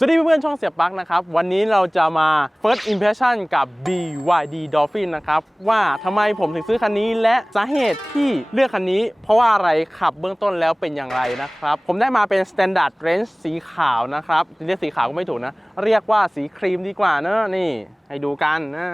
สวัสดีเพื่อนๆช่องเสียบปลั๊กนะครับ วันนี้เราจะมา first impression กับ BYD Dolphin นะครับ ว่าทำไมผมถึงซื้อคันนี้ และสาเหตุที่เลือกคันนี้ เพราะว่าอะไรขับเบื้องต้นแล้วเป็นอย่างไรนะครับ ผมได้มาเป็น standard range สีขาวนะครับ เรียกสีขาวก็ไม่ถูกนะ เรียกว่าสีครีมดีกว่าเนอะนี่ ให้ดูกันนะ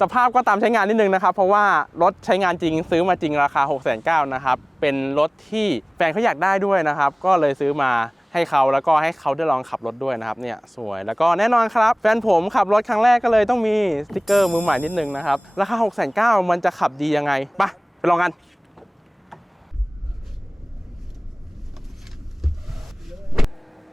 สภาพก็ตามใช้งานนิดนึงนะครับ เพราะว่ารถใช้งานจริงซื้อมาจริงราคา 6 9 0 0 0นะครับเป็นรถที่แฟนเขาอยากได้ด้วยนะครับก็เลยซื้อมา ให้เขาแล้วก็ให้เขาได้ลองขับรถด้วยนะครับเนี่ยสวยแล้วก็แน่นอนครับแฟนผมขับรถครั้งแรกก็เลยต้องมีสติกเกอร์มือใหม่นิดนึงนะครับราคา6 9 0 0 0มันจะขับดียังไงไปไปลองกัน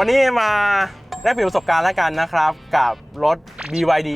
วันนี้มาได้เปลี่ยนประสบการณ์แล้วกันนะครับ กับรถ BYD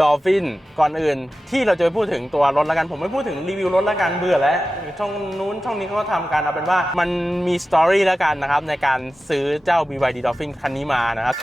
Dolphin ก่อนอื่นที่เราจะไปพูดถึงตัวรถแล้วกัน ผมไม่พูดถึงรีวิวรถแล้วกันเบื่อแล้ว ช่องนู้นช่องนี้เขาก็ทำกันเอาเป็นว่ามันมีสตอรี่แล้วกันนะครับ ในการซื้อเจ้า BYD Dolphin คันนี้มานะครับ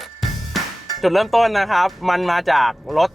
จุดเริ่มต้นนะครับ มันมาจากรถ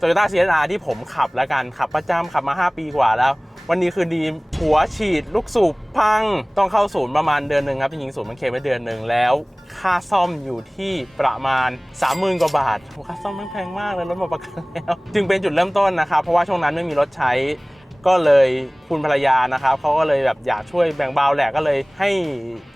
Toyota CSR ที่ผมขับแล้วกัน ขับประจำขับมา 5 ปีกว่าแล้ว วันนี้คือดีหัวฉีด ลูกสูบพัง ต้องเข้าศูนย์ประมาณเดือนหนึ่งครับจริงๆศูนย์มันเคลมไว้เดือนหนึ่งแล้วค่าซ่อมอยู่ที่ประมาณ 30,000 กว่าบาทค่าซ่อมม่งแพงมากเลยรถหมดประกันแล้ว จึงเป็นจุดเริ่มต้นนะครับ เพราะว่าช่วงนั้นไม่มีรถใช้ก็เลยคุณภรรยานะครับเขาก็เลยแบบอยากช่วยแบ่งเบาแหละก็เลยให้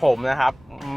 ผมนะครับ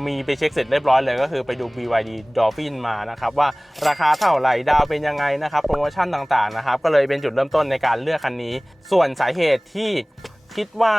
มีไปเช็คเสร็จเรียบร้อยเลยก็คือไปดู BYD Dolphin มานะครับว่าราคาเท่าไหร่ดาวเป็นยังไงนะครับโปรโมชั่นต่างๆนะครับก็เลยเป็นจุดเริ่มต้นในการเลือกคันนี้ ส่วนสาเหตุที่ คิดว่า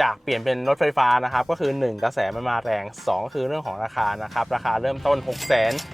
จะเปลี่ยนเป็นรถไฟฟ้านะครับ ก็คือ 1 กระแสมันมาแรง 2 คือเรื่องของราคานะครับ ราคาเริ่มต้น 6 9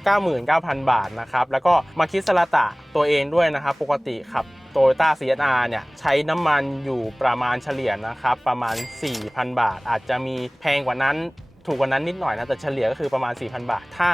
9 0 0 0 บาทนะครับ แล้วก็มาคิดสละตะตัวเองด้วยนะครับ ปกติขับโตโยต้า CSR เนี่ยใช้น้ำมันอยู่ประมาณเฉลี่ยนะครับ ประมาณ 4,000 บาท อาจจะมีแพงกว่านั้นถูกกว่านั้นนิดหน่อยนะ แต่เฉลี่ยก็คือประมาณ 4,000 บาท ถ้า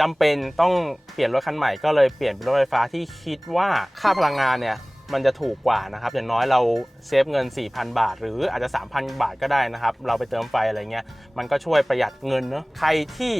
จำเป็นต้องเปลี่ยนรถคันใหม่ก็เลยเปลี่ยนเป็นรถไฟฟ้าที่คิดว่าค่าพลังงานเนี่ย มันจะถูกกว่านะครับอย่างน้อยเราเซฟเงิน 4,000 บาท หรืออาจจะ 3,000 บาทก็ได้นะครับ เราไปเติมไฟอะไรเงี้ยมันก็ช่วยประหยัดเงินเนาะใครที่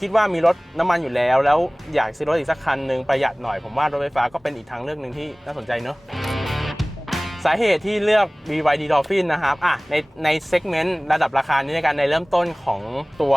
คิดว่ามีรถน้ำมันอยู่แล้ว แล้วอยากซื้อรถอีกสักคันหนึ่งประหยัดหน่อยผมว่ารถไฟฟ้าก็เป็นอีกทางเลือกหนึ่งที่น่าสนใจเนอะ สาเหตุที่เลือก BYD Dolphin นะครับอะในในเซกเมนต์ระดับราคานี้ในการในเริ่มต้นของตัว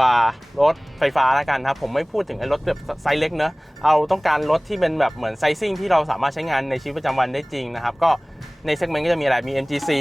รถไฟฟ้าแล้วกันครับ ผมไม่พูดถึงรถแบบไซส์เล็กเนอะเอาต้องการรถที่เป็นแบบเหมือนไซซิ่งที่เราสามารถใช้งานในชีวิตประจำวันได้จริงนะครับ ก็ในเซกเมนต์ก็จะมีอะไรมี MG4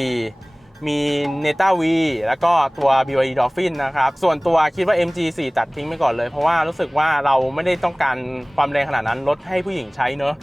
มี Neta V แล้วก็ตัว BYD Dolphin นะครับ ส่วนตัวคิดว่า MG4 ตัดทิ้งไปก่อนเลย เพราะว่ารู้สึกว่าเราไม่ได้ต้องการความแรงขนาดนั้นรถให้ผู้หญิงใช้เนอะ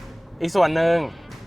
อีกส่วนหนึ่ง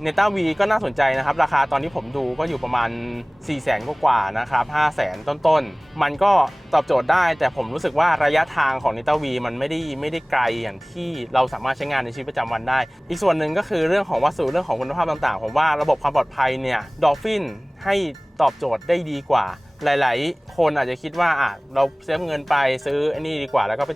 เนต้าวีก็น่าสนใจนะครับ ราคาตอนที่ผมดูก็อยู่ประมาณ 4 0 0แสนกว่านะครับ5 0 0แสนต้นๆ มันก็ตอบโจทย์ได้ แต่ผมรู้สึกว่าระยะทางของเนต้าวีมันไม่ได้ไม่ได้ไกลอย่างที่เราสามารถใช้งานในชีวิตประจำวันได้ อีกส่วนหนึ่งก็คือเรื่องของวัสดุเรื่องของคุณภาพต่างๆ ผมว่าระบบความปลอดภัยเนี่ยดอฟฟินให้ตอบโจทย์ได้ดีกว่า หลาย ๆ คนอาจจะคิดว่าอะเราเซฟเงินไปซื้อไอันนี้ดีกว่าแล้วก็ไป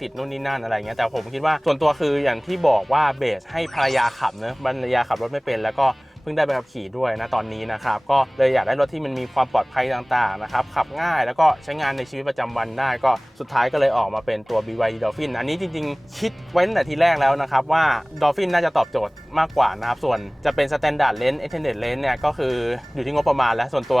ติดนู่นนี่นั่นอะไรเงี้ยแต่ผมคิดว่าส่วนตัวคืออย่างที่บอกว่าเบสให้ภรรยาขับเนะภรรยาขับรถไม่เป็นแล้วก็ เพิ่งได้ใบขับขี่ด้วยนะตอนนี้นะครับก็เลยอยากได้รถที่มันมีความปลอดภัยต่างๆนะครับขับง่ายแล้วก็ใช้งานในชีวิตประจำวันได้ก็สุดท้ายก็เลยออกมาเป็นตัว BYD Dolphin อันนี้จริงๆ คิดไว้ตั้งแต่ทีแรกแล้วนะครับว่า Dolphin น่าจะตอบโจทย์มากกว่านะครับส่วนจะเป็น Standard Range Extended Range เนี่ยก็คืออยู่ที่งบประมาณแล้วส่วนตัว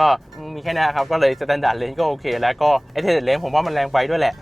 ก็มีแค่นี้ครับก็เลย Standard Range ก็โอเค แล้วก็ Extended Range ผมว่ามันแรงไปด้วยแหละ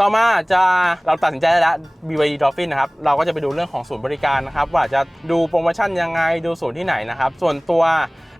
ต่อมาจะเราตัดสินใจได้แล้ว BYD Dolphin นะครับ เราก็จะไปดูเรื่องของศูนย์บริการนะครับ ว่าจะดูโปรโมชั่นยังไงดูศูนย์ที่ไหนนะครับ ส่วนตัว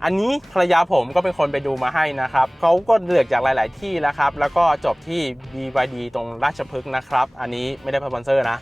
อันนี้ภรรยาผมก็เป็นคนไปดูมาให้นะครับเขาก็เลือกจากหลาย ๆ ที่แล้วครับ แล้วก็จบที่ BYD ตรงราชพฤกษ์นะครับ อันนี้ไม่ได้สปอนเซอร์นะ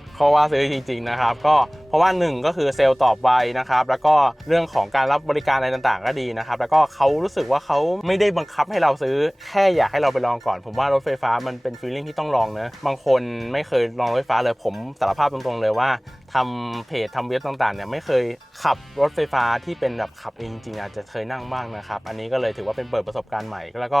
เพราะว่าซื้อจริง ๆ นะครับ ก็เพราะว่าหนึ่งก็คือเซลล์ตอบไวนะครับ แล้วก็เรื่องของการรับบริการอะไรต่างๆ ก็ดีนะครับ แล้วก็เขารู้สึกว่าเขาไม่ได้บังคับให้เราซื้อ แค่อยากให้เราไปลองก่อน ผมว่ารถไฟฟ้ามันเป็นฟีลลิ่งที่ต้องลองนะ บางคนไม่เคยลองรถไฟฟ้าเลย ผมสารภาพตรงๆเลยว่าทำเพจทำเว็บต่างๆเนี่ยไม่เคยขับรถไฟฟ้าที่เป็นแบบขับเองจริงๆอาจจะเคยนั่งบ้างนะครับ อันนี้ก็เลยถือว่าเป็นเปิดประสบการณ์ใหม่ แล้วก็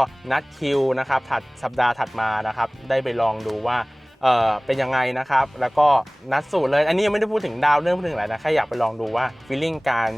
นัดคิวนะครับถัดสัปดาห์ถัดมานะครับได้ไปลองดูว่า เอ่อเป็นยังไงนะครับ แล้วก็นัดสูตรเลย อันนี้ยังไม่ได้พูดถึงดาวเรื่องพูดถึงอะไรนะแค่อยากไปลองดูว่าฟีลลิ่งการ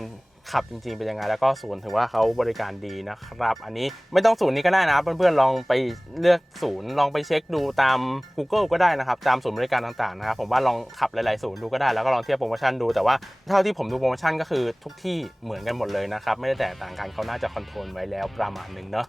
ขับจริงๆเป็นยังไงแล้วก็ศูนย์ถือว่าเขาบริการดีนะครับ อันนี้ไม่ต้องศูนย์นี้ก็ได้นะเพื่อนๆลองไปเลือกศูนย์ลองไปเช็คดูตาม Google ก็ได้นะครับตามศูนย์บริการต่างๆนะครับผมว่าลองขับหลายๆศูนย์ดูก็ได้แล้วก็ลองเทียบโปรโมชั่นดูแต่ว่าเท่าที่ผมดูโปรโมชั่นก็คือทุกที่เหมือนกันหมดเลยนะครับไม่ได้แตกต่างกันเขาน่าจะคอนโทรลไว้แล้วประมาณหนึ่งเนาะ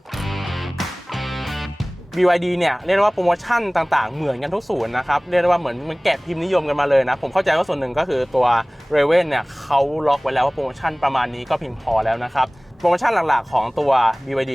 BYD เนี่ยเรียกได้ว่าโปรโมชั่นต่างๆ เหมือนกันทุกศูนย์นะครับเรียกได้ว่าเหมือนมันแกะพิมพ์นิยมกันมาเลยนะ ผมเข้าใจว่าส่วนหนึ่งก็คือตัว r a v e n เนี่ยเขาล็อกไว้แล้วว่าโปรโมชั่นประมาณนี้ก็เพียงพอแล้วนะครับโปรโมชั่นหลักๆ ของตัว BYD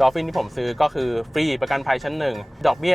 Dolphin ที่ผมซื้อก็คือฟรีประกันภัยชั้น 1 ดอกเบี้ย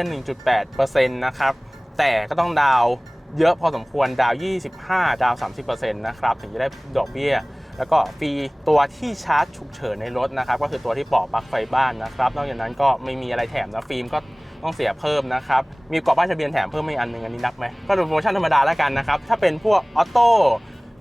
1.8%นะครับแต่ก็ต้องดาวเยอะพอสมควรดาว 25 ดาวน์30%นะครับถึงจะได้ดอกเบี้ย แล้วก็ฟรีตัวที่ชาร์จฉุกเฉินในรถนะครับก็คือตัวที่ปอกปลั๊กไฟบ้านนะครับ นอกจากนั้นก็ไม่มีอะไรแถมนะฟิล์มก็ต้องเสียเพิ่มนะครับ มีกรอบป้ายทะเบียนแถมเพิ่มไม่อันหนึ่งอันนี้นับไหมก็ดูโปรโมชั่นธรรมดาแล้วกันนะครับ ถ้าเป็นพวกออโต้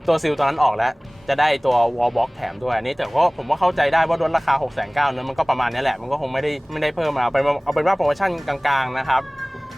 ตัวซิลตัวนั้นออกแล้ว จะได้ตัววอลบ็อกแถมด้วยอันนี้แต่ก็ผมว่าเข้าใจได้ว่ารถราคา 6 9 0 0 0เนอะมันก็ประมาณนี้แหละมันก็คงไม่ได้ไม่ได้เพิ่มมาเอาเป็นว่าเอาเป็นว่าโปรโมชั่นกลางๆนะครับ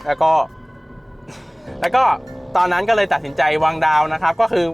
แล้วก็ แล้วก็ตอนนั้นก็เลยตัดสินใจวางดาวนะครับ ก็คือ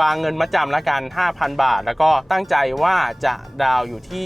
วางเงินมาจำละกัน 5,000 บาท แล้วก็ตั้งใจว่าจะดาวอยู่ที่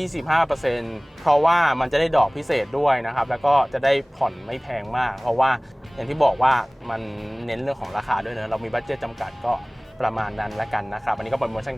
15%เพราะว่ามันจะได้ดอกพิเศษด้วยนะครับ แล้วก็จะได้ผ่อนไม่แพงมาก เพราะว่าอย่างที่บอกว่ามันเน้นเรื่องของราคาด้วยเนอะเรามีบัตเจตจำกัดก็ประมาณนั้นละกันนะครับอันนี้ก็เป็นโปรโมชั่น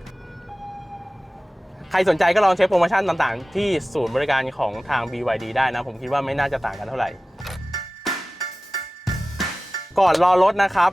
ใครสนใจก็ลองเช็คโปรโมชั่นต่างๆ ที่ศูนย์บริการของทาง BYD ได้นะ ผมคิดว่าไม่น่าจะต่างกันเท่าไหร่ ก่อนรอรถนะครับ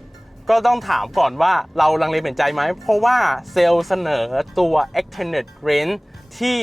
ก็ต้องถามก่อนว่าเราลังเลเปลี่ยนใจไหม เพราะว่าเซลล์เสนอตัว Extended Range ที่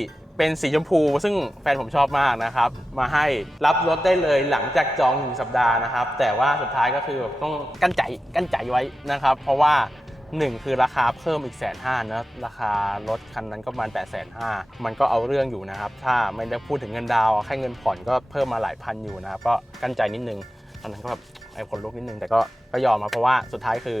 เป็นสีชมพู ซึ่งแฟนผมชอบมากนะครับ มาให้รับรถได้เลยหลังจากจองหนึ่งสัปดาห์นะครับ แต่ว่าสุดท้ายก็คือแบบต้องกั้นใจกั้นใจไว้นะครับ เพราะว่า 1 คือราคาเพิ่มอีกแสนห้านะราคารถคันนั้นก็ประมาณ8ปดแสนห้ามันก็เอาเรื่องอยู่นะครับ ถ้าไม่ได้พูดถึงเงินดาวแค่เงินผ่อนก็เพิ่มมาหลายพันอยู่นะครับก็กั้นใจนิดนึงตอนนั้นก็แบบ ไอ้คนลุกนิดนึงแต่ก็ก็ยอมมาเพราะว่าสุดท้ายคือ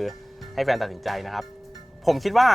ให้แฟนตัดสินใจนะครับ ผมคิดว่า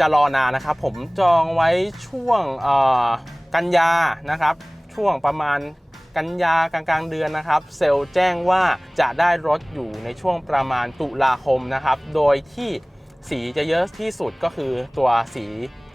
จะรอนานนะครับ ผมจองไว้ช่วงกันยานะครับ ช่วงประมาณกันยากลางๆเดือนนะครับ เซลล์แจ้งว่าจะได้รถอยู่ในช่วงประมาณตุลาคมนะครับ โดยที่สีจะเยอะที่สุดก็คือตัวสี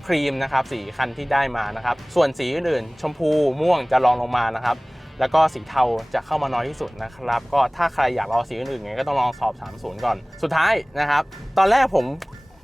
ครีมนะครับสีคันที่ได้มานะครับ ส่วนสีอื่นชมพูม่วงจะรองลงมานะครับ แล้วก็สีเทาจะเข้ามาน้อยที่สุดนะครับ ก็ถ้าใครอยากรอสีอื่นๆไงก็ต้องลองสอบ 30 ก่อน สุดท้ายนะครับ ตอนแรกผม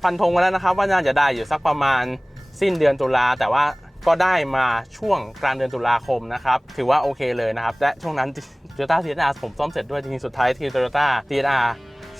ฟันธงมาแล้วนะครับ ว่าน่าจะได้อยู่สักประมาณสิ้นเดือนตุลาแต่ว่าก็ได้มาช่วงกลางเดือนตุลาคมนะครับ ถือว่าโอเคเลยนะครับ และช่วงนั้น Toyota c r ผมซ่อมเสร็จด้วยจริงๆสุดท้ายที่ Toyota c r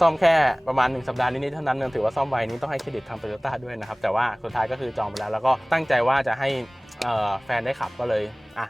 ซ่อมแค่ประมาณ 1 สัปดาห์นิดๆเท่านั้นเองถือว่าซ่อมไวนี้ต้องให้เครดิตทาง Toyota ด้วยนะครับ แต่ว่าสุดท้ายก็คือจองไปแล้ว แล้วก็ตั้งใจว่าจะให้แฟนได้ขับก็เลยอะ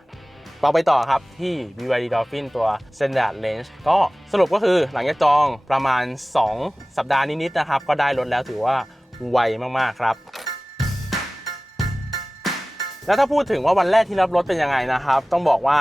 เราไปต่อครับที่ BYD Dolphin ตัว Standard Range ก็สรุปก็คือหลังจากจองประมาณ 2 สัปดาห์นิดๆนะครับ ก็ได้รถแล้วถือว่าไวมากๆครับ แล้วถ้าพูดถึงว่าวันแรกที่รับรถเป็นยังไงนะครับ ต้องบอกว่า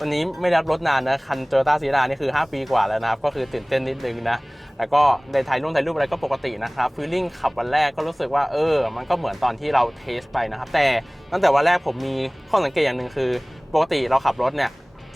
วันนี้ไม่ได้รับรถนานนะคัน Toyota c e r a นี่คือ 5 ปีกว่าแล้วนะครับ ก็คือตื่นเต้นนิดนึงนะแล้วก็ในถ่ายรูปถ่ายรูปอะไรก็ปกตินะครับฟีลลิ่งขับวันแรกก็รู้สึกว่าเออ มันก็เหมือนตอนที่เราเทสไปนะครับ แต่ตั้งแต่วันแรกผมมีข้อสังเกตอย่างหนึ่งคือ ปกติเราขับรถเนี่ย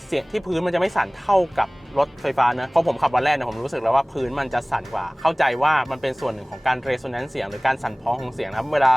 เสียงที่พื้นมันจะไม่สั่นเท่ากับรถไฟฟ้านะเพราะผมขับวันแรกเนี่ยผมรู้สึกแล้วว่าพื้นมันจะสั่นกว่า เข้าใจว่ามันเป็นส่วนหนึ่งของการเรโซแนนซ์เสียงหรือการสั่นพ้องของเสียงนะครับ เวลา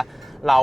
เรา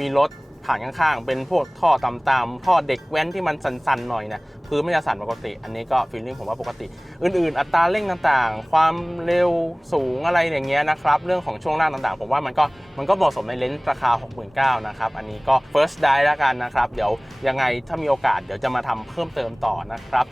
มีรถ ผ่านข้างๆ เป็นพวกท่อต่ำๆท่อเด็กแว้นที่มันสั่นๆหน่อยเนี่ยพื้นมันจะสั่นปกติ อันนี้ก็ฟีลลิ่งผมว่าปกติ อื่นๆ อัตราเร่งต่างๆ ความเร็วสูงอะไรอย่างเงี้ยนะครับ เรื่องของช่วงล่างต่างๆ ผมว่ามันก็มันก็เหมาะสมในเลนส์ราคา 69,000นะครับ อันนี้ก็ first die แล้วกันนะครับ เดี๋ยวยังไงถ้ามีโอกาสเดี๋ยวจะมาทำเพิ่มเติมต่อนะครับ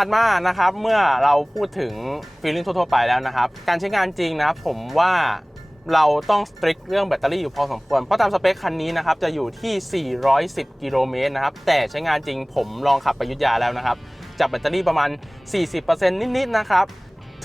ถัดมานะครับเมื่อเราพูดถึงฟีลลิ่งทั่วๆไปแล้วนะครับ การใช้งานจริงนะครับผมว่า เราต้องสตริกเรื่องแบตเตอรี่อยู่พอสมควร เพราะตามสเปคคันนี้นะครับจะอยู่ที่ 410 กิโลเมตรนะครับ แต่ใช้งานจริงผมลองขับไปยุธยาแล้วนะครับ จับแบตเตอรี่ประมาณ 40%นิดๆนะครับ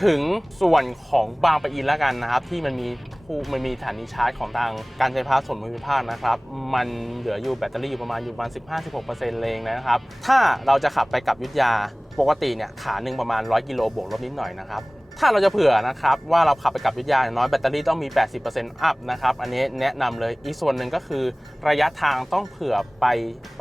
ถึงส่วนของบางปะอินแล้วกันนะครับ ที่มันมีผู้มันมีสถานีชาร์จของทางการไฟฟ้าส่วนภูมิภาคนะครับ มันเหลืออยู่แบตเตอรี่อยู่ประมาณอยู่ประมาณ 15-16%เลยนะครับ ถ้าเราจะขับไปกับยุธยาปกติเนี่ยขาหนึ่งประมาณ 100 กิโลบวกลบนิดหน่อยนะครับ ถ้าเราจะเผื่อนะครับว่าเราขับไปกับยุทธยาอย่างน้อยแบตเตอรี่ต้องมี 80%อัพนะครับอันนี้แนะนำเลยอีกส่วนหนึ่งก็คือระยะทางต้องเผื่อไป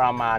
ประมาณ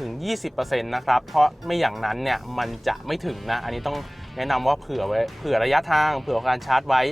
10-20%นะครับเพราะไม่อย่างนั้นเนี่ยมันจะไม่ถึงนะอันนี้ต้องแนะนำว่าเผื่อไว้เผื่อระยะทางเผื่อการชาร์จไว้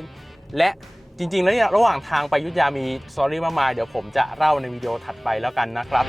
และจริง ๆ แล้วเนี่ยระหว่างทางไปยุทธยามีสตอรี่มากมายเดี๋ยวผมจะเล่าในวิดีโอถัดไปแล้วกันนะครับ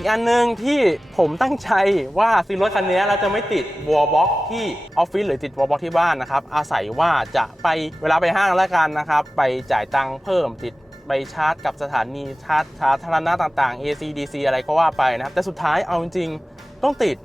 อีกอันหนึ่งที่ผมตั้งใจว่าซื้อรถคันนี้เราจะไม่ติดวอลบ็อกที่ออฟฟิศหรือติดวอลบ็อกที่บ้านนะครับ อาศัยว่าจะไปเวลาไปห้างแล้วกันนะครับ ไปจ่ายตังค์เพิ่มติดไปชาร์จกับสถานีชาร์จสาธารณะต่างๆ AC DC อะไรก็ว่าไปนะครับ แต่สุดท้ายเอาจริงๆต้องติด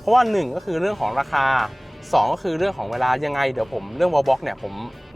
เพราะว่า 1 ก็คือเรื่องของราคา 2 ก็คือเรื่องของเวลายังไง เดี๋ยวผมเรื่องวอลบ็อกเนี่ยผม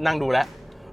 นั่งดูแล้ว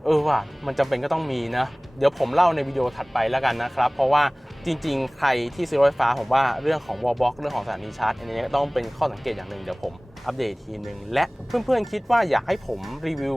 เออว่ะมันจำเป็นก็ต้องมีนะ เดี๋ยวผมเล่าในวิดีโอถัดไปแล้วกันนะครับ เพราะว่าจริง ๆ ใครที่ซื้อรถไฟฟ้าผมว่าเรื่องของวอลบ็อกเรื่องของสถานีชาร์จอันนี้ต้องเป็นข้อสังเกตอย่างหนึ่งเดี๋ยวผมอัปเดตทีหนึ่งและเพื่อนๆคิดว่าอยากให้ผมรีวิว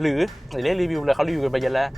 หรือหรือเรียกรีวิวเลยเขารีวิวกันไปเยอะแล้ว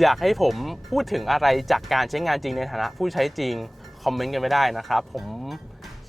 อยากให้ผมพูดถึงอะไรจากการใช้งานจริงในฐานะผู้ใช้จริงคอมเมนต์กันไม่ได้นะครับผม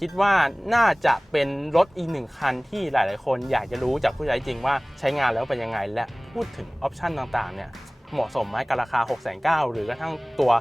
คิดว่าน่าจะเป็นรถอีกหนึ่งคันที่หลาย ๆ คนอยากจะรู้จากผู้ใช้จริงว่าใช้งานแล้วเป็นยังไง และพูดถึงออปชันต่าง ๆ เนี่ยเหมาะสมไหมกับราคา 6 9 0 0 0หรือกระทั่งตัว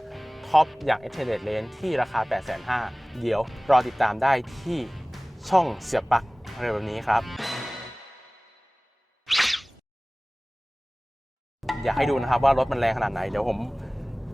ท็อปอย่าง e x t e n d e d Range ที่ราคา 8 5 0 0 0เดี๋ยวรอติดตามได้ที่ช่องเสียบปลั๊กเร็วนี้ครับ อยากให้ดูนะครับว่ารถมันแรงขนาดไหน เดี๋ยวผม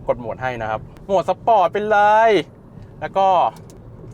กดโหมดให้นะครับ โหมดสปอร์ตเป็นเลย แล้วก็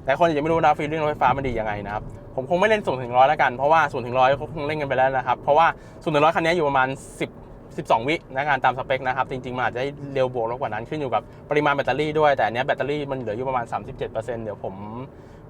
หลายคนยังไม่รู้นะฟีลลิ่งรถไฟฟ้ามันดียังไงนะครับผมคงไม่เล่นศูนถึงร้อยแล้วกันเพราะว่าศูนถึงร้อยเขาคงเล่นกันไปแล้วนะครับเพราะว่าศูนถึงร้อยคันนี้อยู่ประมาณ 10 12 วินะงานตามสเปคนะครับ จริง ๆ มันอาจจะได้เร็วบวกลบกว่านั้นขึ้นอยู่กับปริมาณแบตเตอรี่ด้วย แต่อันเนี้ยแบตเตอรี่มันเหลืออยู่ประมาณ 37%เดี๋ยวผม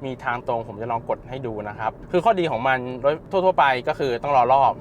มีทางตรงผมจะลองกดให้ดูนะครับ คือข้อดีของมันรถทั่ว ๆ ไปก็คือต้องรอรอบ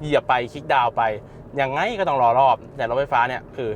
เหยียบไปคลิกดาวไป ยังไงก็ต้องรอรอบ แต่รถไฟฟ้าเนี่ยคือ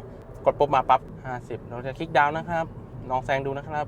กดปุ๊บมาปั๊บ 50 เราจะคลิกดาวนะครับลองแซงดูนะครับ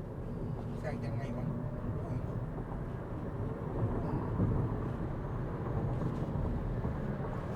แซงยัง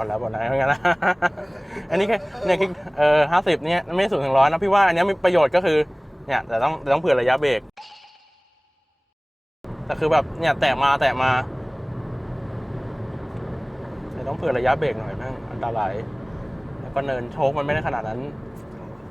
ไงวะพอแล้วพอแล้วงั้นนะ อันนี้แค่เนี่ยคลิกเออห้าสิบเนี่ยไม่สูงถึงร้อยนะพี่ว่าอันนี้มีประโยชน์ก็คือเนี่ยแต่ต้องแต่ต้องเผื่อระยะเบรกแต่คือแบบเนี่ยแตะมาแตะมาแต่ต้องเผื่อระยะเบรกหน่อยแม่งอันตรายแล้วก็เนินโชคมันไม่ได้ขนาดนั้น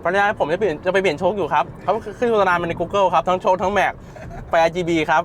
ปัญญาผมจะเปลี่ยนจะไปเปลี่ยนโชคอยู่ครับเขาขึ้นโฆษณามันใน Google ครับ ทั้งโชคทั้งแม็กไป RGB ครับ